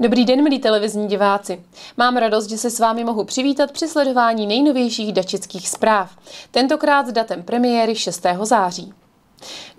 Dobrý den, milí televizní diváci. Mám radost, že se s vámi mohu přivítat při sledování nejnovějších dačických zpráv. Tentokrát s datem premiéry 6. září.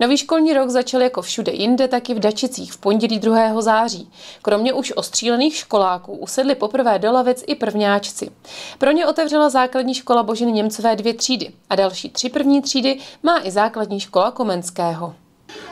Nový školní rok začal jako všude jinde, tak i v Dačicích v pondělí 2. září. Kromě už ostřílených školáků usedli poprvé do lavic i prvňáčci. Pro ně otevřela základní škola Božiny Němcové dvě třídy a další tři první třídy má i základní škola Komenského.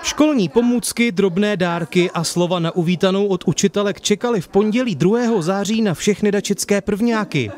Školní pomůcky, drobné dárky a slova na uvítanou od učitelek čekali v pondělí 2. září na všechny dačické prvňáky.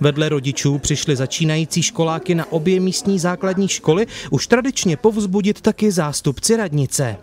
Vedle rodičů přišli začínající školáky na obě místní základní školy už tradičně povzbudit taky zástupci radnice.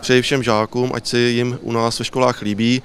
Přeji všem žákům, ať se jim u nás ve školách líbí.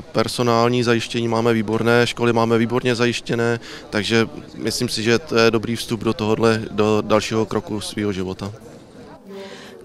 Personální zajištění máme výborné, školy máme výborně zajištěné, takže myslím si, že to je dobrý vstup do tohohle, do dalšího kroku svého života.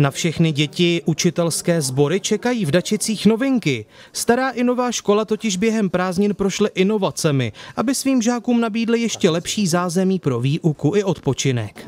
Na všechny děti učitelské sbory čekají v Dačicích novinky. Stará i nová škola totiž během prázdnin prošly inovacemi, aby svým žákům nabídly ještě lepší zázemí pro výuku i odpočinek.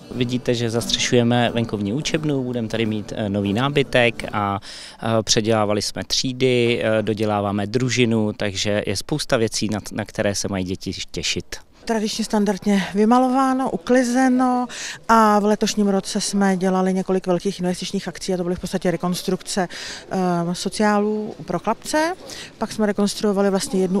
Vidíte, že zastřešujeme venkovní učebnu, budeme tady mít eh, nový nábytek a eh, předělávali jsme třídy, eh, doděláváme družinu, takže je spousta věcí, na které se mají děti těšit tradičně standardně vymalováno, uklizeno a v letošním roce jsme dělali několik velkých investičních akcí a to byly v podstatě rekonstrukce e, sociálů pro chlapce. Pak jsme rekonstruovali vlastně jednu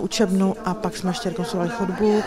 učebnu a pak jsme ještě rekonstruovali chodbu. E,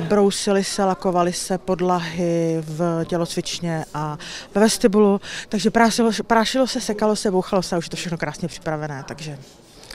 brousili se, lakovali se podlahy v tělocvičně a ve vestibulu, takže prášilo, prášilo se, sekalo se, bouchalo se a už je to všechno krásně připravené, takže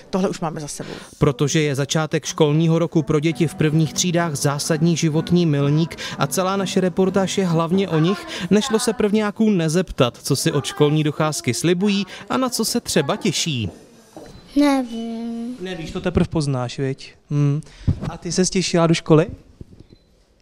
tohle už máme za sebou. Protože je začátek školního roku pro děti v prvních třídách zásadní životní milník a celá naše reportáž je hlavně o nich, nešlo se prvňáků nezeptat, co si od školní docházky slibují a na co se třeba těší. Nevím. Nevíš, to teprve poznáš, viď? Hmm. A ty se těšila do školy?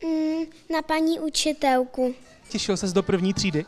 Mm, na paní učitelku. Těšil ses do první třídy?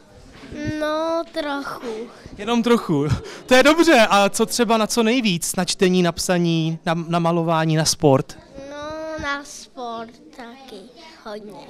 No, trochu. Jenom trochu. To je dobře. A co třeba na co nejvíc? Na čtení, na psaní, na, na malování, na sport? No, na sport taky hodně.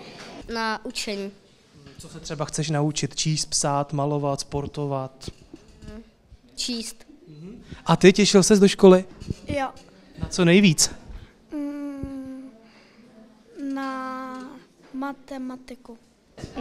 Na učení. Co se třeba chceš naučit? Číst, psát, malovat, sportovat? Číst. A ty těšil ses do školy? Jo. Na co nejvíc? Mm, na matematiku.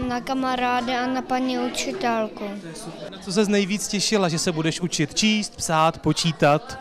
Na kamaráda a na paní učitelku. Na co ses nejvíc těšila, že se budeš učit? Číst, psát, počítat?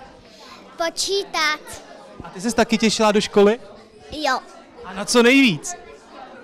Počítat. A ty ses taky těšila do školy? Jo. A na co nejvíc?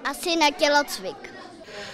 Asi na tělocvik.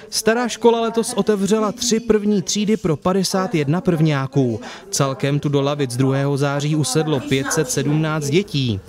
Stará škola letos otevřela tři první třídy pro 51 prvňáků. Celkem tu do lavic 2. září usedlo 517 dětí.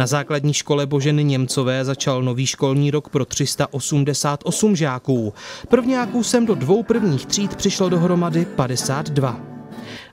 Na základní škole Boženy Němcové začal nový školní rok pro 388 žáků. Prvňáků sem do dvou prvních tříd přišlo dohromady 52.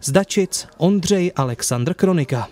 Zdačic Ondřej Alexandr Kronika.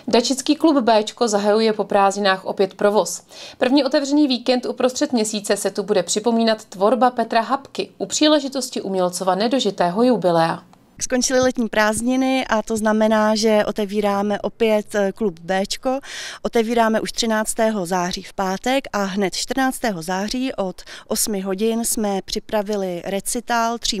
Dačický klub Bčko zahajuje po prázdninách opět provoz. První otevřený víkend uprostřed měsíce se tu bude připomínat tvorba Petra Hapky u příležitosti umělcova nedožitého jubilea. Skončily letní prázdniny a to znamená, že otevíráme opět eh, klub Bčko. Otevíráme už 13. září v pátek a hned 14. září od 8 hodin jsme připravili recitál tří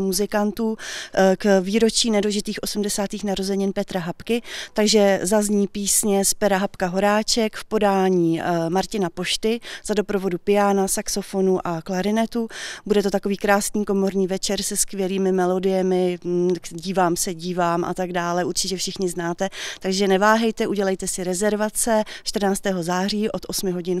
muzikantů eh, k výročí nedožitých 80. narozenin Petra Hapky, takže zazní písně z pera Hapka Horáček v podání eh, Martina Pošty za doprovodu piana, saxofonu a klarinetu. Bude to takový krásný komorní večer se skvělými melodiemi, mm, dívám se, dívám a tak dále, určitě všichni znáte, takže neváhejte, udělejte si rezervace 14. září od 8 hodin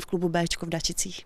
v klubu Bčko v Dačicích.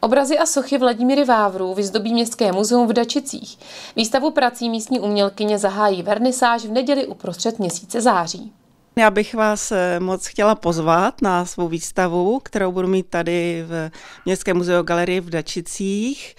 Obrazy a sochy Vladimíry Vávrů vyzdobí Městské muzeum v Dačicích. Výstavu prací místní umělkyně zahájí vernisáž v neděli uprostřed měsíce září. Já bych vás eh, moc chtěla pozvat na svou výstavu, kterou budu mít tady v Městském muzeu galerii v Dačicích.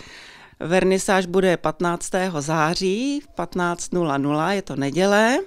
Vernisáž bude 15. září 15.00, je to neděle.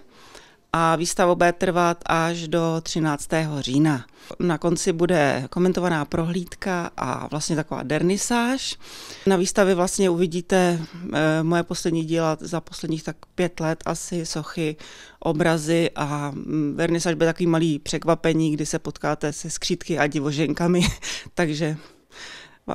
a výstava bude trvat až do 13. října. Na konci bude komentovaná prohlídka a vlastně taková dernisáž. Na výstavě vlastně uvidíte eh, moje poslední díla za posledních tak pět let asi, sochy, obrazy a mm, vernisáž bude takový malý překvapení, kdy se potkáte se skřítky a divoženkami, takže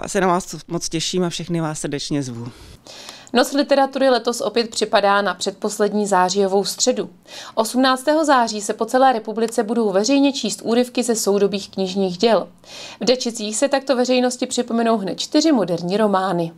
se na vás moc těším a všechny vás srdečně zvu. Noc literatury letos opět připadá na předposlední zářijovou středu. 18. září se po celé republice budou veřejně číst úryvky ze soudobých knižních děl. V Dečicích se takto veřejnosti připomenou hned čtyři moderní romány.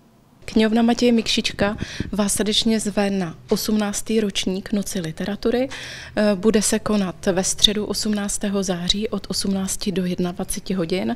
Knihovna Matěje Mikšička vás srdečně zve na 18. ročník Noci literatury. Eh, bude se konat ve středu 18. září od 18 do 21 hodin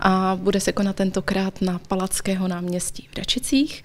a bude se konat tentokrát na Palackého náměstí v Dačicích.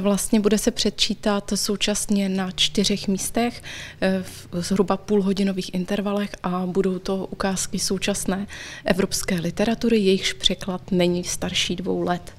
Vlastně bude se předčítat současně na čtyřech místech e, v zhruba půlhodinových intervalech a budou to ukázky současné evropské literatury, jejichž překlad není starší dvou let.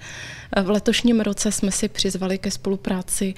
V letošním roce jsme si přizvali ke spolupráci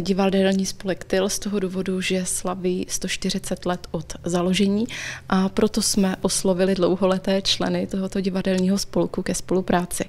divadelní spolek Tyl z toho důvodu, že slaví 140 let od založení a proto jsme oslovili dlouholeté členy tohoto divadelního spolku ke spolupráci.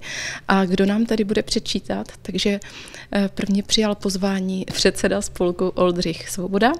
A kdo nám tady bude přečítat, takže eh, prvně přijal pozvání předseda spolku Oldřich Svoboda.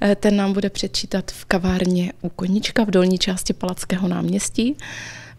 Eh, ten nám bude přečítat v kavárně u Konička v dolní části Palackého náměstí.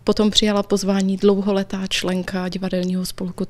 Potom přijala pozvání dlouholetá členka divadelního spolku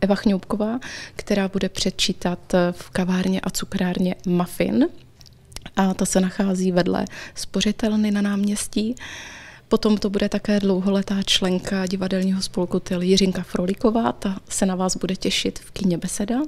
Eva Chňoubková, která bude předčítat v kavárně a cukrárně Muffin. A ta se nachází vedle spořitelny na náměstí. Potom to bude také dlouholetá členka divadelního spolku Tyl Jiřinka Froliková, ta se na vás bude těšit v kyně Beseda.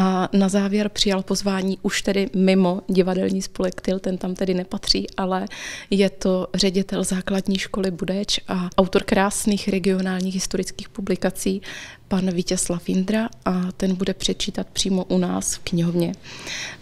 A na závěr přijal pozvání už tedy mimo divadelní spolek Tyl, ten tam tedy nepatří, ale je to ředitel základní školy Budeč a autor krásných regionálních historických publikací pan Vítězslav Indra a ten bude přečítat přímo u nás v knihovně.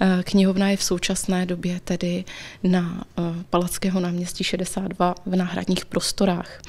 Eh, knihovna je v současné době tedy na eh, Palackého náměstí 62 v náhradních prostorách.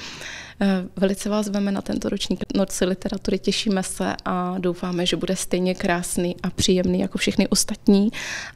Eh, velice vás veme na tento ročník Noci literatury, těšíme se a doufáme, že bude stejně krásný a příjemný jako všechny ostatní.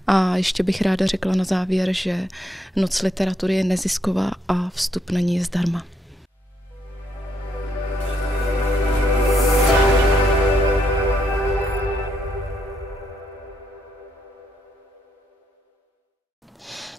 A ještě bych ráda řekla na závěr, že Noc literatury je nezisková a vstup na ní je zdarma.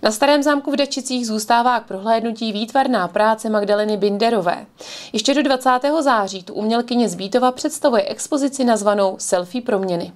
Na Starém zámku v Dečicích zůstává k prohlédnutí výtvarná práce Magdaleny Binderové. Ještě do 20. září tu umělkyně z Bítova představuje expozici nazvanou Selfie proměny.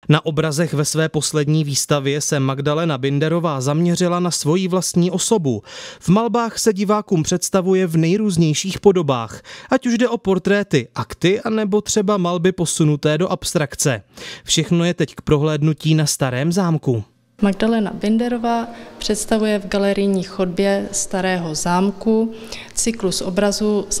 Na obrazech ve své poslední výstavě se Magdalena Binderová zaměřila na svoji vlastní osobu. V malbách se divákům představuje v nejrůznějších podobách, ať už jde o portréty, akty, anebo třeba malby posunuté do abstrakce. Všechno je teď k prohlédnutí na Starém zámku. Magdalena Binderová představuje v galerijní chodbě Starého zámku cyklus obrazů s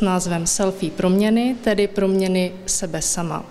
názvem Selfie proměny, tedy proměny sebe sama.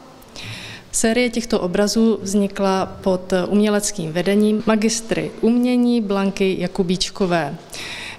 Série těchto obrazů vznikla pod uměleckým vedením magistry umění Blanky Jakubíčkové.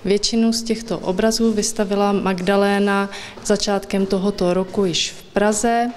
Většinu z těchto obrazů vystavila Magdaléna začátkem tohoto roku již v Praze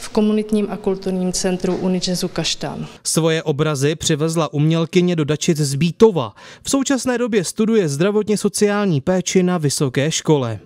v komunitním a kulturním centru Unijezu Kaštán. Svoje obrazy přivezla umělkyně do Dačic z Bítova. V současné době studuje zdravotně sociální péči na vysoké škole.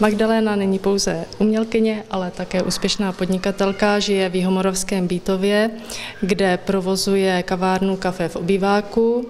Magdaléna není pouze umělkyně, ale také úspěšná podnikatelka, žije v Jihomoravském Bítově, kde provozuje kavárnu Kafe v obýváku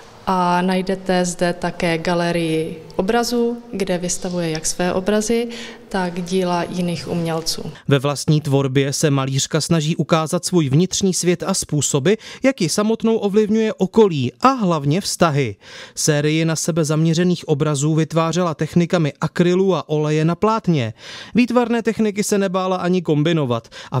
a najdete zde také galerii obrazů, kde vystavuje jak své obrazy, tak díla jiných umělců. Ve vlastní tvorbě se malířka snaží ukázat svůj vnitřní svět a způsoby, jak ji samotnou ovlivňuje okolí a hlavně vztahy. Sérii na sebe zaměřených obrazů vytvářela technikami akrylu a oleje na plátně. Výtvarné techniky se nebála ani kombinovat a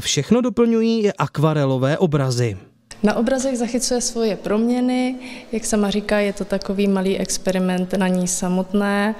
všechno doplňují je akvarelové obrazy. Na obrazech zachycuje svoje proměny, jak sama říká, je to takový malý experiment na ní samotné.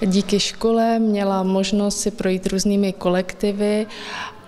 Díky škole měla možnost si projít různými kolektivy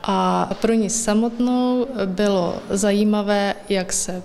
a pro ní samotnou bylo zajímavé, jak se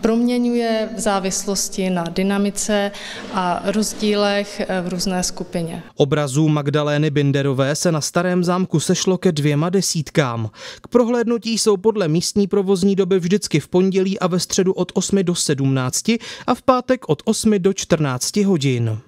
proměňuje v závislosti na dynamice a rozdílech v různé skupině. Obrazů Magdalény Binderové se na Starém zámku sešlo ke dvěma desítkám. K prohlédnutí jsou podle místní provozní doby vždycky v pondělí a ve středu od 8 do 17 a v pátek od 8 do 14 hodin.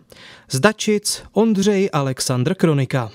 Zdačic Ondřej Alexandr Kronika.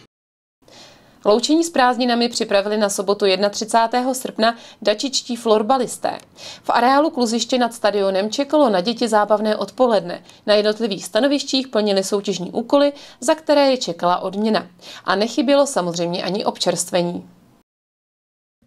Loučení s prázdninami připravili na sobotu 31. srpna dačičtí florbalisté. V areálu kluziště nad stadionem čekalo na děti zábavné odpoledne. Na jednotlivých stanovištích plnili soutěžní úkoly, za které je čekala odměna. A nechybělo samozřejmě ani občerstvení.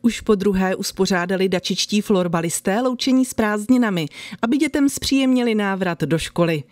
Už po druhé uspořádali dačičtí florbalisté loučení s prázdninami, aby dětem zpříjemnili návrat do školy.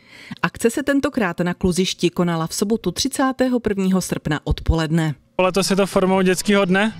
Akce se tentokrát na kluzišti konala v sobotu 31. srpna odpoledne. Letos je to formou dětského dne,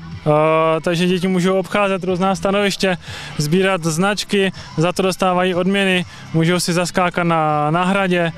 takže děti můžou obcházet různá stanoviště, sbírat značky, za to dostávají odměny, můžou si zaskákat na náhradě,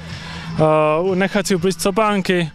nechat si uplíst copánky,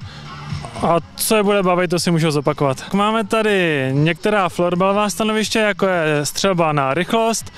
a co je bude bavit, to si můžu zopakovat. Máme tady některá florbalová stanoviště, jako je střelba na rychlost,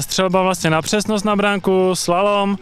střelba vlastně na přesnost na bránku, slalom,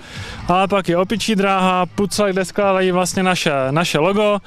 ale pak je opičí dráha, pucle, kde skládají vlastně naše, naše logo,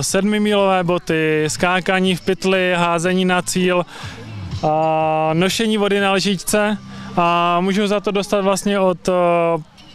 sedmimílové boty, skákání v pytli, házení na cíl, nošení vody na lžičce a můžu za to dostat vlastně od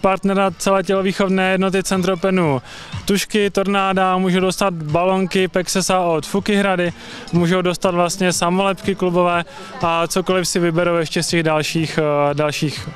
partnera celé tělovýchovné jednoty Centropenu tušky, tornáda, můžou dostat balonky Pexesa od Fukihrady, můžou dostat vlastně samolepky klubové a cokoliv si vyberou ještě z těch dalších, eh, dalších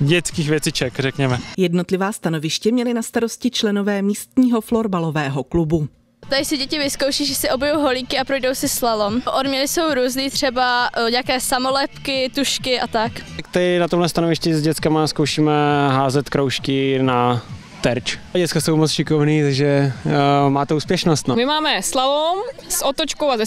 dětských věciček, řekněme. Jednotlivá stanoviště měly na starosti členové místního florbalového klubu. Tady si děti vyzkouší, že si obujou holíky a projdou si slalom. Odměny jsou různý, třeba eh, nějaké samolepky, tušky a tak. Tady na tomhle stanovišti s dětskama zkoušíme házet kroužky na terč. Děcka jsou moc šikovný, takže uh, má to úspěšnost. No. My máme slalom s otočkou a se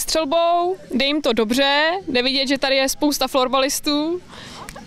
střelbou, jde jim to dobře, jde vidět, že tady je spousta florbalistů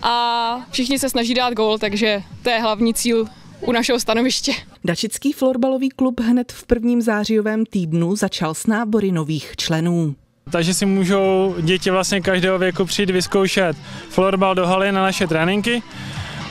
a všichni se snaží dát gól, takže to je hlavní cíl u našeho stanoviště. Dačický florbalový klub hned v prvním zářijovém týdnu začal s nábory nových členů. Takže si můžou děti vlastně každého věku přijít vyzkoušet florbal do haly na naše tréninky.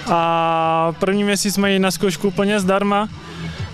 A první měsíc jsme ji na zkoušku úplně zdarma.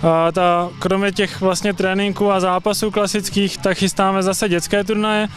A ta, kromě těch vlastně tréninků a zápasů klasických, tak chystáme zase dětské turnaje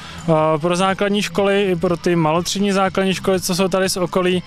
pro základní školy i pro ty malotřídní základní školy, co jsou tady z okolí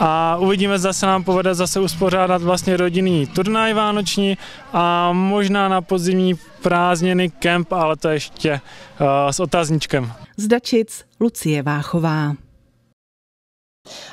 a uvidíme, zda se nám povede zase uspořádat vlastně rodinný turnaj vánoční a možná na podzimní prázdniny kemp, ale to ještě uh, s otazníčkem. Zdačic Lucie Váchová.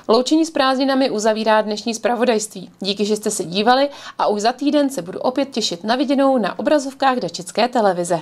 Loučení s prázdninami uzavírá dnešní zpravodajství. Díky, že jste se dívali a už za týden se budu opět těšit na viděnou na obrazovkách Dačické televize.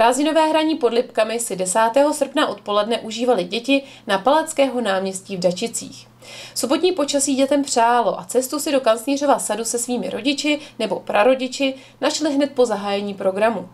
Prázdninové hraní pod Lipkami si 10. srpna odpoledne užívali děti na Palackého náměstí v Dačicích. Sobotní počasí dětem přálo a cestu si do Kancnířova sadu se svými rodiči nebo prarodiči našli hned po zahájení programu.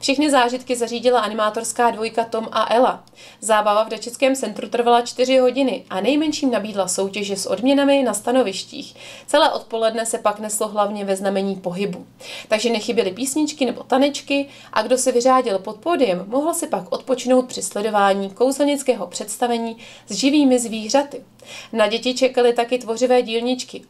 Všechny zážitky zařídila animátorská dvojka Tom a Ela. Zábava v Dačickém centru trvala čtyři hodiny a nejmenším nabídla soutěže s odměnami na stanovištích. Celé odpoledne se pak neslo hlavně ve znamení pohybu. Takže nechyběly písničky nebo tanečky a kdo se vyřádil pod pódiem, mohl si pak odpočinout při sledování kouzelnického představení s živými zvířaty. Na děti čekaly taky tvořivé dílničky,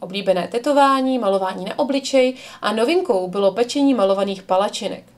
oblíbené tetování, malování na obličej a novinkou bylo pečení malovaných palačinek.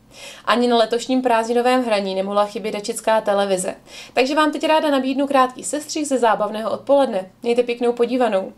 Ani na letošním prázdninovém hraní nemohla chybět dačická televize. Takže vám teď ráda nabídnu krátký sestřih ze zábavného odpoledne. Mějte pěknou podívanou.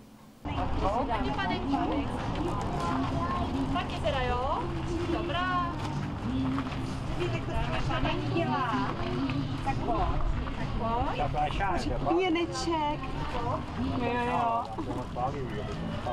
Pěneček.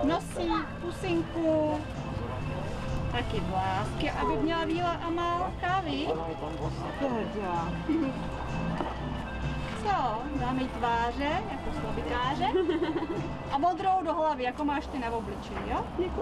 Nosí pusinku. Taky vlásky, aby měla víla a mal kávy. Teda. Co? Dáme jí tváře, jako slabikáře. A modrou do hlavy, jako máš ty na obličeji, jo? Jako.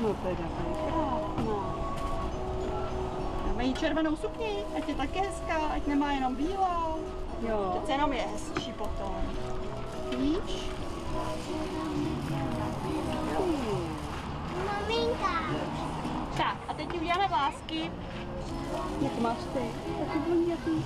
No teda, no. Dáme jí červenou sukni, ať je také hezká, ať nemá jenom bílou. Jo. Přece jenom je hezčí potom. Víš? Maminka. Tak, a teď uděláme vlásky. Jak máš ty? Taky blondětý.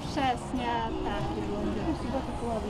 Přesně, taky blondětý. taková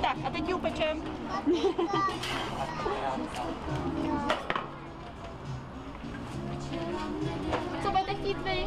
Tak, a teď ji upečem. Co budete chtít vy?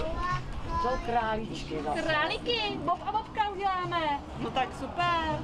Jsou králíčky. Králíky, Bob a Bobka uděláme. No tak super.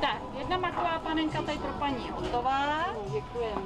Tak, jedna maková panenka tady pro paní hotová. Děkujeme.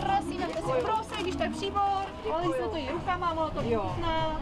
Prosím, vemte si prousek, když tak příbor, ale jsme to i rukama, ono to chutná.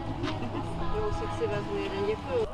Prousek si vezmu jeden, děkuju.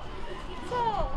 Co?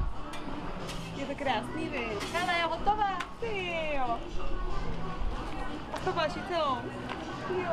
Je to krásný, vy. Hele, je hotová. Ty jo. Tak to máš celou. Jo.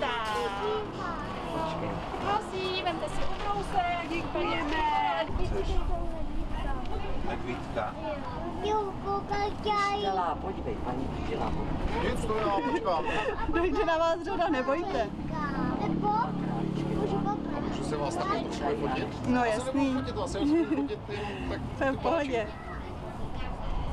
Tak. Prosím, vemte si ubrousek, děkujeme. Medvídka. Jo, kokačaj. Dělá, podívej, paní dělá. Nic, to já počkám. Dojde na vás řada, nebojte. Nebo? Můžu se vás takhle trošku fotit? No Já se jasný. fotit, já se budu fotit jenom tak To je v pohodě.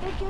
Králíky,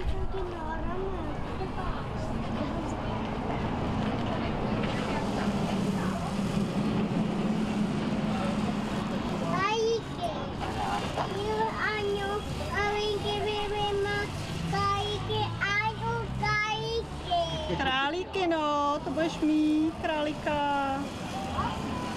no, to budeš mít, králíka.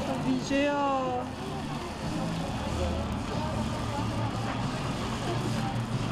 To víš, že jo.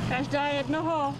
Každá jednoho.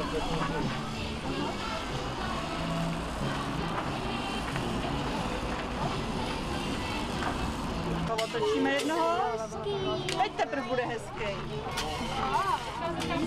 To otočíme jednoho. Teď teprve bude hezký.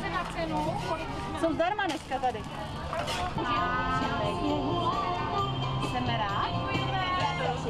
se na cenu. Jsou zdarma dneska tady. Jsme rád.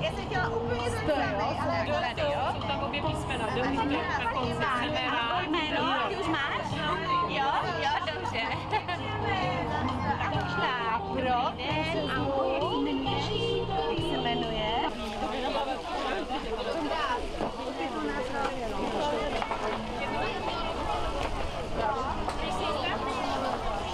Já jsem chtěla úplně zdarma, ale? Jsou tam obě písmena, na konci. Jsme rád.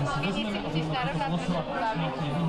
My si od vás zase vezmeme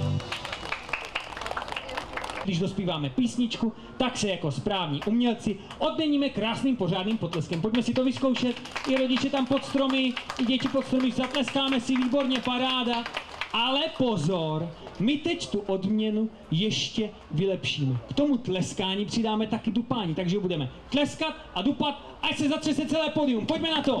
Dospíváme písničku, tak se jako správní umělci oddeníme krásným pořádným potleskem. Pojďme si to vyzkoušet. I rodiče tam pod stromy, i děti pod stromy, zatleskáme si výborně, paráda. Ale pozor, my teď tu odměnu ještě vylepšíme. K tomu tleskání přidáme taky dupání, takže budeme tleskat a dupat, ať se zatřese celé podium. Pojďme na to!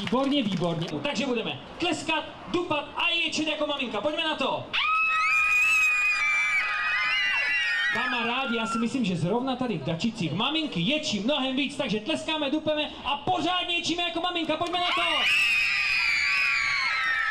Výborně, výborně. Takže budeme tleskat, dupat a ječet jako maminka. Pojďme na to! Kamarádi, já si myslím, že zrovna tady v Dačicích maminky ječí mnohem víc, takže tleskáme, dupeme a pořádně ječíme jako maminka. Pojďme na to!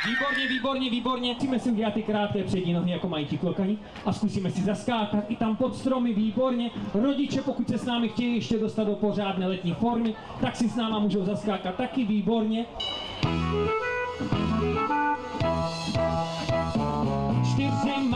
Výborně, výborně, výborně. Musíme si udělat ty krátké přední nohy, jako mají ti klokani a zkusíme si zaskákat i tam pod stromy, výborně. Rodiče, pokud se s námi chtějí ještě dostat do pořádné letní formy, tak si s náma můžou zaskákat taky výborně.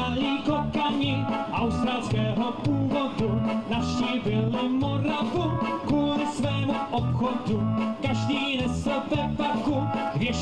Malí kokani australského původu navštívili Moravu kvůli svému obchodu. Každý nesl ve baku dvě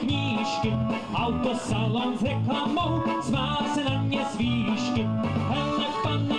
knížky, autosalon s reklamou, zvá se na ně z výšky. Hele, pane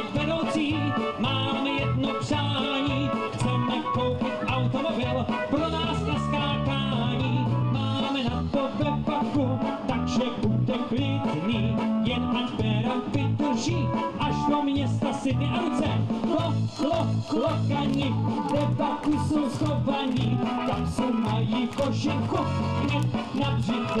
klo, klokani, ve baku jsou schovaní, kapsu mají v košíku, hned na břichu.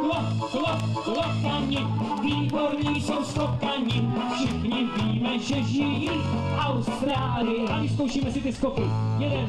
Klo, klo, klokani, výborní jsou skokani, všichni víme, že žijí v Austrálii. A vyzkoušíme si ty skoky. Jeden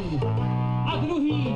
a druhý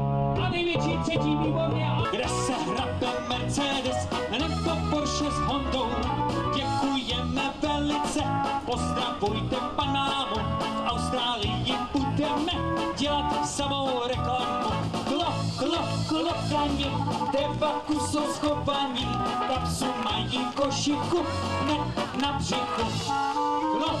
a největší třetí výborně. Kde se hrabe Mercedes nebo Porsche s Hondou. Děkujeme velice, pozdravujte panámu. V Austrálii budeme dělat samou reklamu. Klo, klo, klokani, debaku jsou schovaní, kapsu mají v košiku, ne na břichu. Klo,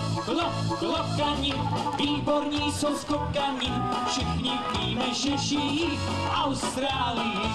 klo, klokani, výborní jsou skokani, všichni víme, že žijí v Austrálii.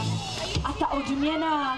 A ta odměna.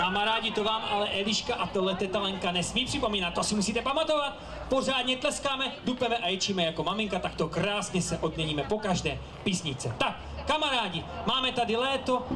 Kamarádi, to vám ale Eliška a tohle teta Lenka nesmí připomínat, to si musíte pamatovat. Pořádně tleskáme, dupeme a ječíme jako maminka, tak to krásně se odměníme po každé písnice. Tak, kamarádi, máme tady léto.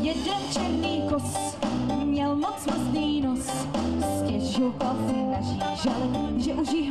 Jeden černý kos měl moc mastný nos, stěžoval si na žížale, že už jí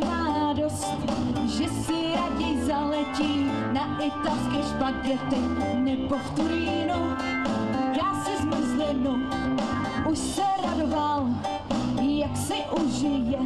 dost, že si raději zaletí na italské špagety nebo v Turínu. Já se zmrzlinu, už se radoval, jak si užije.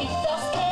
Italské špagety,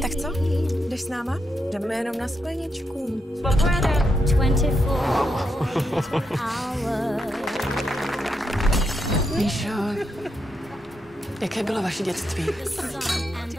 Tak co? Jdeš s náma? Jdeme jenom na skleničku. 24 hours. Míšo, jaké bylo vaše dětství?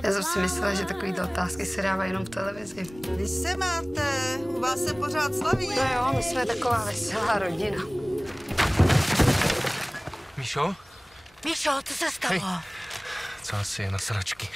Já jsem si myslela, že takovýhle otázky se dávají jenom v televizi. Vy se máte, u vás se pořád slaví. No jo, my jsme taková veselá rodina. Míšo? Míšo, co se stalo? Hej. Co asi je na sračky?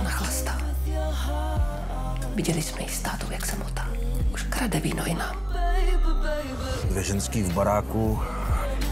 Ona chlastá. Viděli jsme ji s tátou, jak se motá. Už krade víno i nám. Dvě ženský v baráku,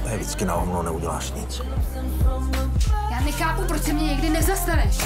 to je vždycky na hovno, neuděláš nic. Já nechápu, proč se mě někdy nezastaneš.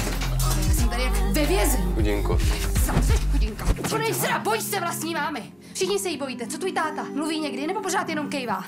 Já jsem tady jak ve vězení. Chudinko. Samozřejmě chudinka. Podej se a bojíš se vlastní mámy. Všichni se jí bojíte. Co tvůj táta? Mluví někdy nebo pořád jenom kejvá?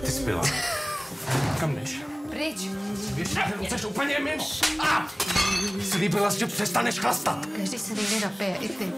Ty spila. Kam jdeš? Pryč. Víš, jsi úplně mimo. A! Slíbila jsi, že přestaneš chlastat. Každý se někdy napije, i ty.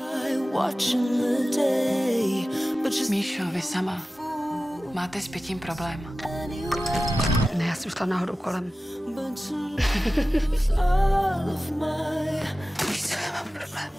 Míšo, vy sama. Máte s pitím problém. Ne, já jsem šla náhodou kolem. Víš, co já mám problém?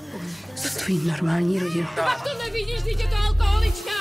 S tvojí normální rodinou. Jak to nevidíš, teď je to alkoholička?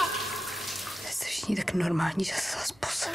Jste všichni tak normální, že se vás posel.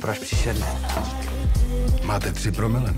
Proč přišel? Máte tři promile.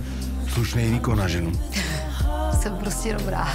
Slušný výkon na ženu. Jsem prostě dobrá.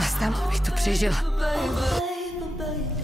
Nastám, abych to přežila.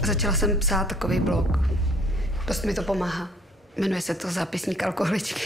Začala jsem psát takový blog. Dost mi to pomáhá. Jmenuje se to Zápisník alkoholičky.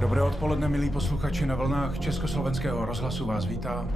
Dobré odpoledne, milí posluchači na vlnách Československého rozhlasu vás vítá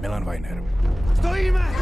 Milan Weiner. Stojíme!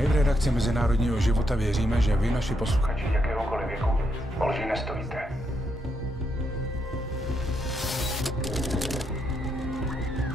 My v redakci Mezinárodního života věříme, že vy, naši posluchači jakéhokoliv věku, o lži nestojíte.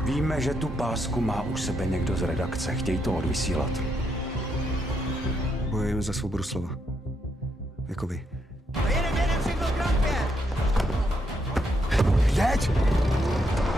Víme, že tu pásku má u sebe někdo z redakce. Chtějí to odvysílat. Bojujeme za svobodu slova. Jako vy. Jeď!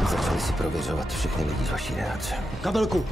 Začali si prověřovat všechny lidi z vaší redakce. Kabelku!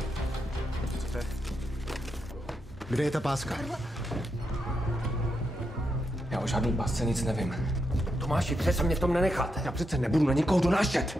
Kde je ta páska? Já o žádný pásce nic nevím. Tomáši, přece mě v tom nenechat. Já přece nebudu na někoho donášet.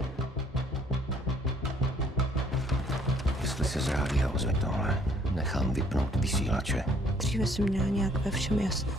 Jestli se z rádia ozve tohle, nechám vypnout vysílače. Dříve jsem měla nějak ve všem jasno.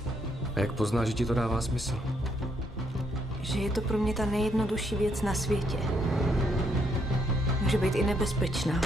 A jak poznáš, že ti to dává smysl? Že je to pro mě ta nejjednodušší věc na světě. Může být i nebezpečná.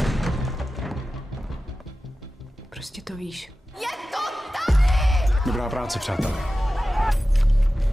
Prostě to víš. Dobrá práce, přátelé.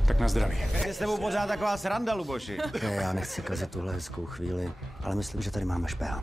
Tak na zdraví. Je s tebou pořád taková sranda, Luboši. Ne, já nechci kazit tuhle hezkou chvíli, ale myslím, že tady máme špeha.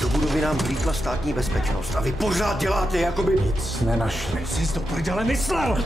Do budovy nám vlítla státní bezpečnost a vy pořád děláte, jakoby... Nic nenašli. Jsi to prdele myslel!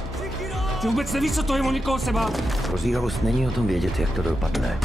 Ty vůbec nevíš, co to je, o nikoho se bát. Prozíravost není o tom vědět, jak to dopadne.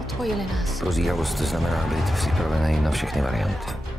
Odpojili nás. Prozíravost to znamená být připravený na všechny varianty.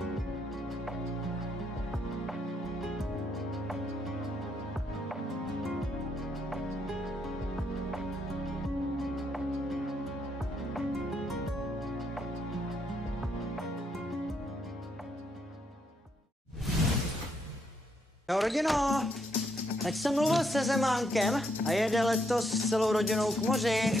Se Zemánkem a jede letos s celou rodinou k moři.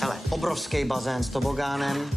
Hele, obrovský bazén s tobogánem.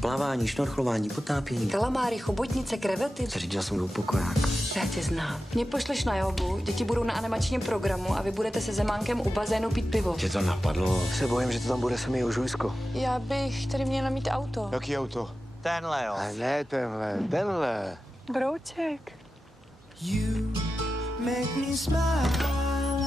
Plavání, šnorchlování, potápění. Kalamáry, chobotnice, krevety. Zařídila jsem do pokoják. Já tě znám. Mě pošleš na jogu, děti budou na animačním programu a vy budete se Zemánkem u bazénu pít pivo. Tě to napadlo? Se bojím, že to tam bude samý užujsko. Já bych tady měla mít auto. Jaký auto? Tenhle, jo. Ale ne tenhle, tenhle. Brouček.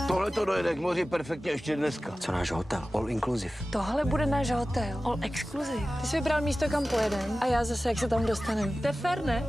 Tohle to dojede k moři perfektně ještě dneska. Co náš hotel? All inclusive. Tohle bude náš hotel. All exclusive. Ty jsi vybral místo, kam pojedem a já zase, jak se tam dostanem. To je fér, ne?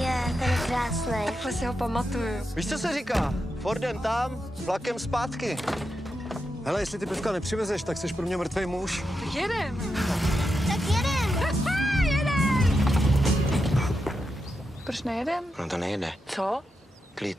Je, ten je krásný. Takhle si ho pamatuju. Víš, co se říká? Fordem tam, vlakem zpátky. Hele, jestli ty pivka nepřivezeš, tak jsi pro mě mrtvý muž. Tak jedem. Tak jedem. jedem. Proč nejedem? No to nejede. Co? Klid.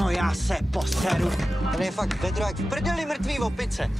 No já se poseru. Tady je fakt vedro jak v prdeli mrtvý opice.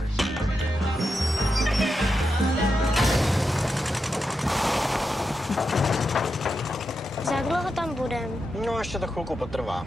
Za dlouho tam budem. No, ještě to chvilku potrvá.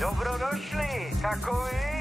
Dobrodošli, takový?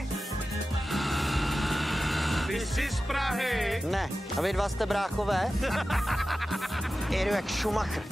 Ty jsi z Prahy. Ne. A vy dva jste bráchové? Jedu jak Schumacher.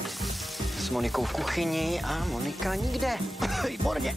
S Monikou v kuchyni a Monika nikde. Výborně.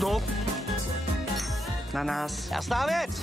No. Na nás. Jasná věc.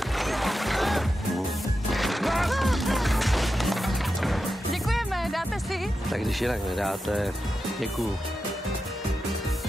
Děkujeme, dáte si? Tak když jinak nedáte, děkuju.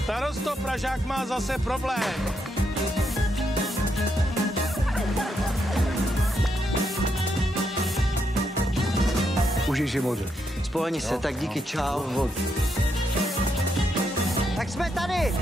Starosto Pražák má zase problém. Užij si moře. Spojení se, tak díky, čau. Tak jsme tady.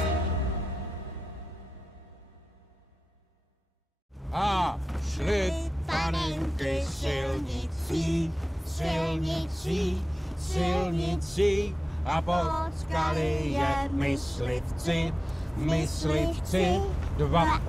A šli panenky silnicí, silnicí, silnicí a potkali je myslivci, myslivci, dva.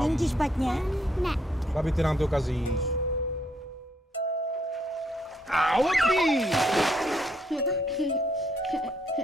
Není ti špatně? Ne. Babi, ty nám to kazíš. Aupi!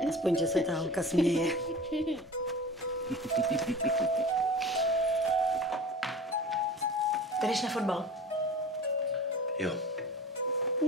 Aspoň, že se ta holka směje. Jdeš na fotbal? Jo.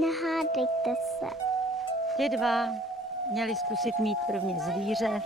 Nehádejte se. Ti dva měli zkusit mít prvně zvíře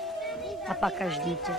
a pak až dítě.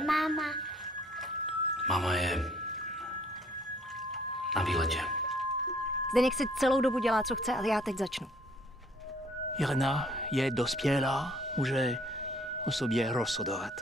Je máma? Máma je na výletě. Zdeněk si celou dobu dělá, co chce, ale já teď začnu. Jelena je dospělá, může o sobě rozhodovat.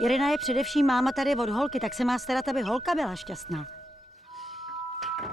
Irina je především máma tady od holky, tak se má starat, aby holka byla šťastná.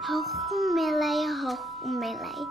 Hochu milej, hochu milej.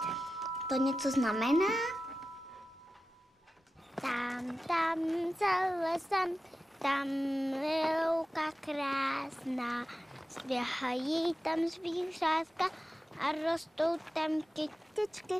To něco znamená? Tam, tam za lesem, tam louka krásná. Zběhají tam zvířátka a rostou tam kytičky.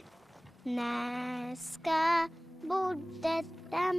Dneska bude tam,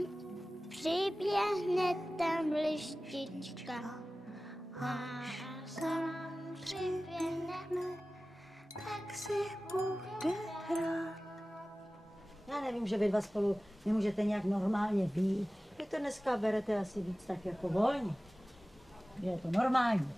přiběhne tam lištička. Láska přiběhneme, tak si bude hrát. Já nevím, že vy dva spolu nemůžete nějak normálně být. To dneska berete asi víc tak jako volně. Je to normální.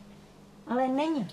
Ale není.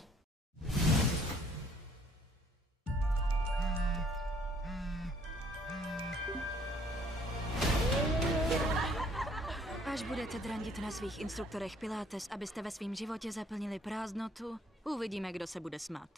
Až budete drandit na svých instruktorech Pilates, abyste ve svém životě zaplnili prázdnotu, uvidíme, kdo se bude smát.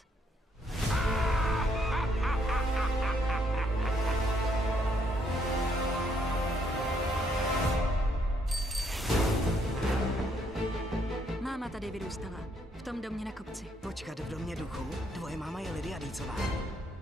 Máma tady vyrůstala, v tom domě na kopci. Počkat, v domě duchu? Tvoje máma je Lidia Dýcová.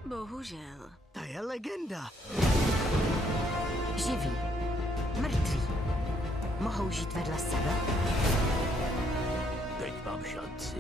Bohužel. Ta je legenda. Živí, mrtví, mohou žít vedle sebe? Teď mám šanci.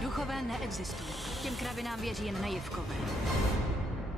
Duchové neexistují. Těm kravinám věří jen naivkové.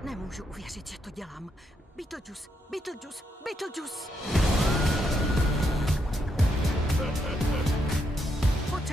Nemůžu uvěřit, že to dělám. Beetlejuice, Beetlejuice, Beetlejuice!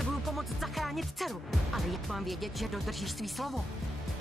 Potřebuju pomoc zachránit dceru, ale jak mám vědět, že dodržíš svý slovo?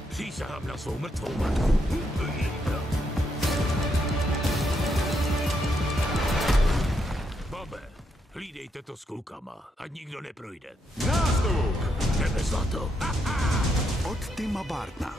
Přísahám na svou mrtvou matku. Babe, hlídejte to s klukama, ať nikdo neprojde. Nástup! Jdeme zlato. Od Tima Bartna.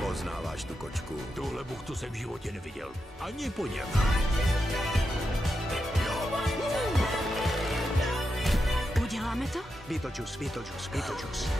Poznáváš tu kočku? Tuhle buchtu jsem v životě neviděl. Ani po něm. Uděláme to? Beetlejuice, Beetlejuice, Beetlejuice.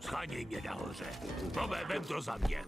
Scháněj mě nahoře. Babe, vem to za mě.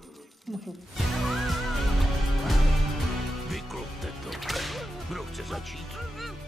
Vyklopte to. Kdo chce začít?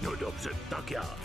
No dobře, tak já.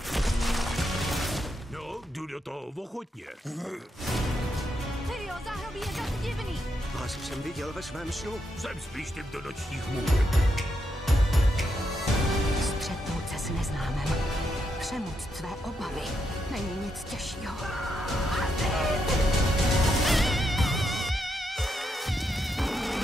No, jdu do toho ochotně. Ty jo, záhrobí je dost divný. Vás jsem viděl ve svém snu. Jsem spíš tím do nočních můr. Střetnout se s neznámým. Přemoct své obavy. Není nic těžšího.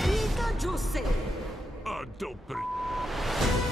Beetlejuice! A do pr...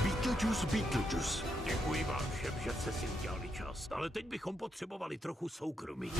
Beetlejuice, Beetlejuice. Děkuji vám všem, že jste si udělali čas, ale teď bychom potřebovali trochu soukromí.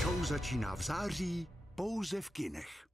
Show začíná v září pouze v kinech.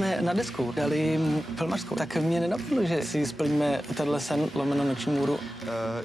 Když jsme na desku dali filmařskou, tak mě nenapadlo, že si splníme tenhle sen lomeno noční můru.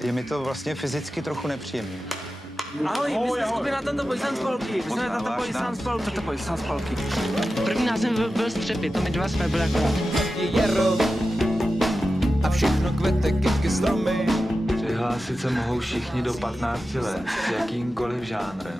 Je mi to vlastně fyzicky trochu nepříjemný. Ahoj, my jsme skupina Tato Pojsan spolky. My jsme Tato Pojsan spolky. Tato Pojsan spolky. První název byl, byl Střepy, to my dva jsme byli jako... Je jaro a všechno kvete, kytky, stromy. Přihlásit se mohou všichni do 15 let s jakýmkoliv žánrem.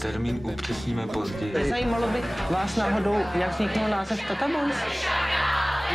Termín upřesníme později. Nezajímalo by vás náhodou, jak vzniknul název Tata Boys?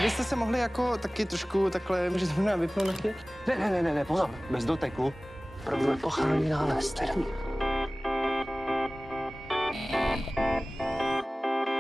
Vy jste se mohli jako taky trošku takhle, můžete možná vypnout na chvíli? Ne, ne, ne, ne, ne, pozor, bez doteku. Opravdu epochální nález, teda.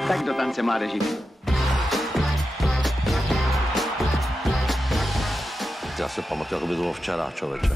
Tak do tance, mládeži. Já se pamatuju, jako by to bylo včera, člověče.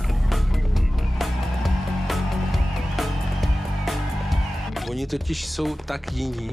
Oni totiž jsou tak jiní,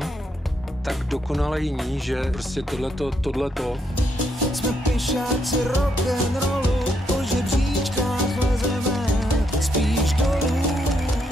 tak dokonale jiní, že prostě tohleto, tohleto. Jsme pěšáci rock'n'rollu, po žebříčkách lezeme spíš dolů.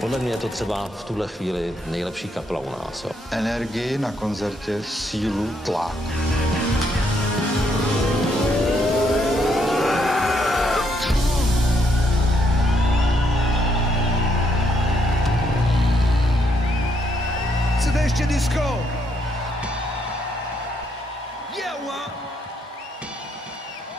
Podle mě je to třeba v tuhle chvíli nejlepší kapela u nás. Jo. Energii na koncertě, sílu, tlak.